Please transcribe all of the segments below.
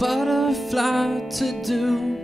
butterfly to do.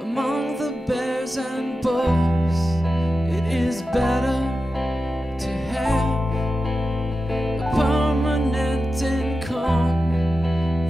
Among the bears and bulls is better to have a permanent income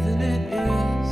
than it is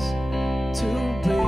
to be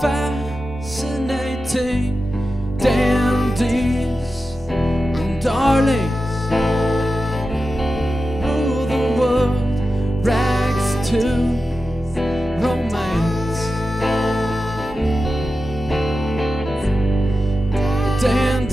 fascinating dandies and darling.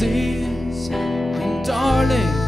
And darling,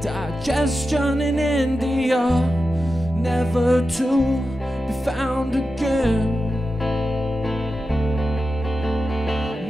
Digestion in India, never to be found again.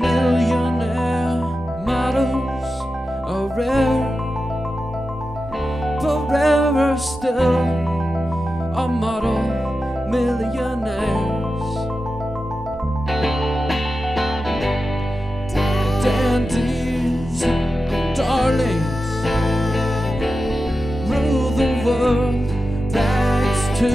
Millionaire models are rare, but rarer still a model millionaire.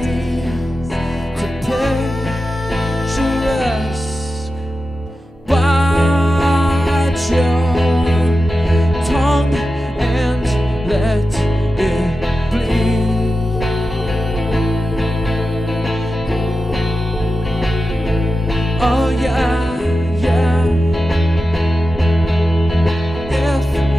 see.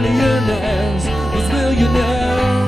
millionaires, those millionaire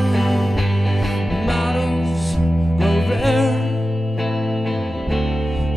models are rare,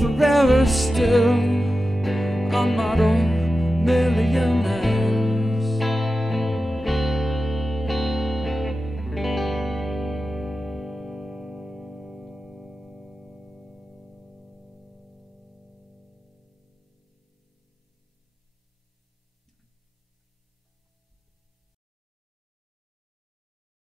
forever still a model.